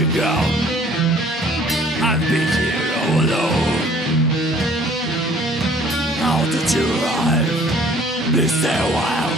you go. I've been here all alone. How did you arrive? Please stay a while.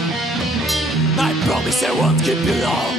I promise I won't keep you long.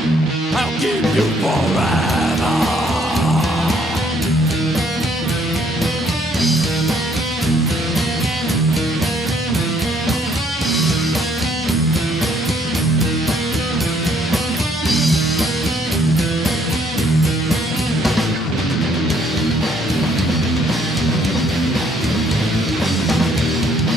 I'll keep you forever.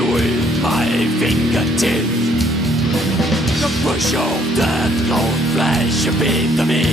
With my fingertips. The push of that cold flesh beneath the me.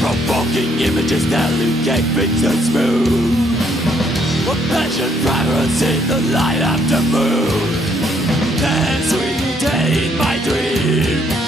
Provoking images delicate pixels smooth. A passion drivers in the light of the moon. Dance with me in my dreams.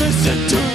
Listen to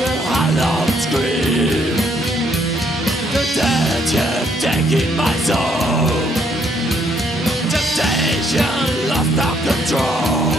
control.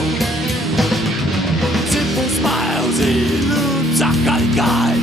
Simple smiles elude Sakari guide.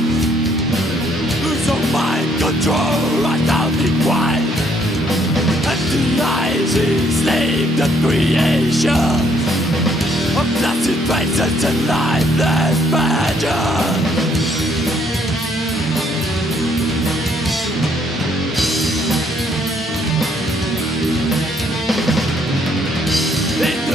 Lose of mind control in white. And the eyes enslaved the creation of blasted faces and lifeless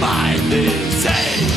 mind insane.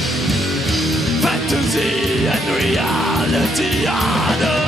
Fantasy and reality are the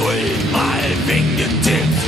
with my fingertips.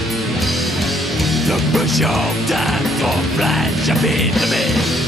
The push of death or flesh appeared to me.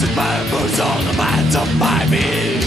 The purpose on the mats of my being.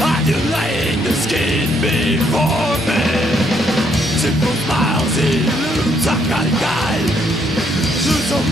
Adulating the skin before me. Simple smiles elude Sakari guide. Lose of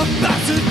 of massive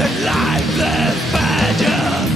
and lifeless badges.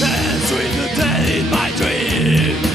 Dance with the dead in my dreams.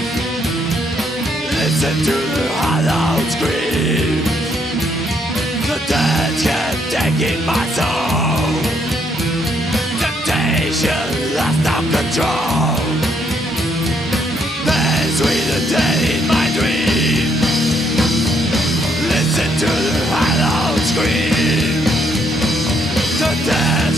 Listen to the hollow scream. The dead kept taking my soul.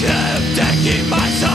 to taking myself